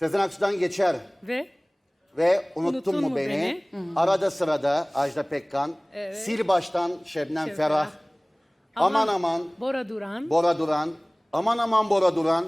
Sezen Aksu'dan geçer. Ve Ve unuttun, mu, beni? Arada sırada Ajda Pekkan. Sil baştan Şebnem Ferah. Aman aman Bora Duran. Bora Duran. Aman aman Bora Duran.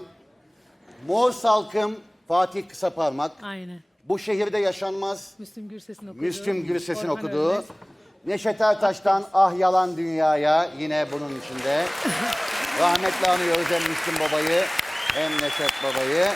Mor Salkım Fatih Kısaparmak. Aynı. Bu şehirde yaşanmaz. Müslüm Gürses'in okuduğu. Müslüm Gürses'in Orhan okuduğu. Ölmez. Neşet Ertaş'tan Ah Yalan Dünya'ya yine bunun içinde. Rahmetle anıyoruz hem Müslüm Baba'yı hem Neşet Baba'yı.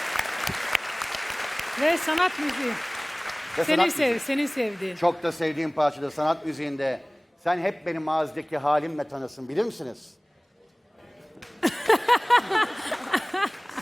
Ve sanat müziği. Ve Senin, sanat sev, müziği. senin sevdiğin. Çok da sevdiğim parçadır sanat müziğinde. Sen hep benim mazideki halimle tanırsın bilir misiniz?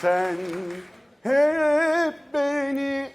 Sen hep beni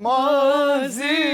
mazideki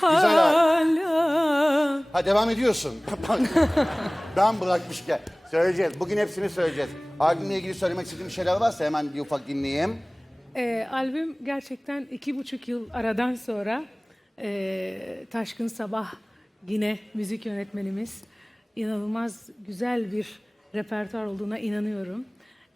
Güzel abi. Hala. Ha devam ediyorsun. ben bırakmışken. Söyleyeceğiz. Bugün hepsini söyleyeceğiz. Albümle ilgili söylemek istediğim şeyler varsa hemen bir ufak dinleyeyim. Ee, albüm gerçekten iki buçuk yıl aradan sonra e, Taşkın Sabah yine müzik yönetmenimiz inanılmaz güzel bir repertuar olduğuna inanıyorum.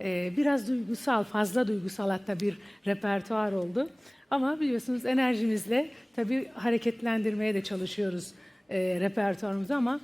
Ee, biraz duygusal, fazla duygusal hatta bir repertuar oldu. Ama biliyorsunuz enerjimizle tabii hareketlendirmeye de çalışıyoruz e, repertuarımızı ama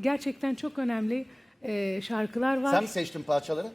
gerçekten çok önemli e, şarkılar var. Sen mi seçtin parçaları?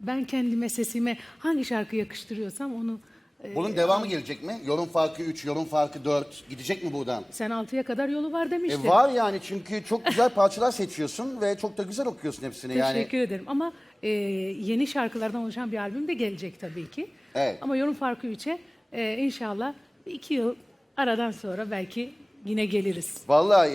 Ben kendime sesime hangi şarkı yakıştırıyorsam onu e, Bunun devamı gelecek mi? Yorum farkı 3, yorum farkı 4. Gidecek mi buradan? sen altıya kadar yolu var demiştin. E var yani çünkü çok güzel parçalar seçiyorsun ve çok da güzel okuyorsun hepsini. Yani Teşekkür ederim ama e, yeni şarkılardan oluşan bir albüm de gelecek tabii ki. Evet. Ama yorum farkı 3'e e, inşallah bir iki yıl aradan sonra belki yine geliriz. Vallahi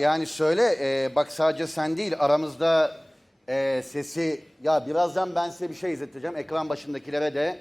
yani söyle e, bak sadece sen değil aramızda e, sesi ya birazdan ben size bir şey izleteceğim ekran başındakilere de.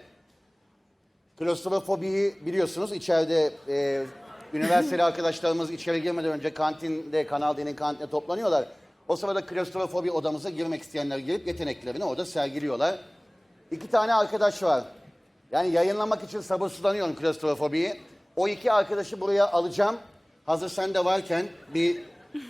Klostrofobiyi biliyorsunuz içeride e, üniversiteli arkadaşlarımız içeri girmeden önce kantinde Kanal D'nin kantine toplanıyorlar. O sırada klostrofobi odamıza girmek isteyenler girip yeteneklerini orada sergiliyorlar. İki tane arkadaş var. Yani yayınlamak için sabırsızlanıyorum klostrofobiyi. O iki arkadaşı buraya alacağım. Hazır sen de varken bir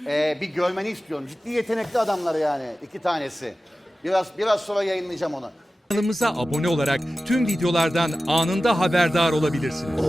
e, bir görmeni istiyorum. Ciddi yetenekli adamlar yani iki tanesi. Biraz biraz sonra yayınlayacağım onu. Kanalımıza abone olarak tüm videolardan anında haberdar olabilirsiniz.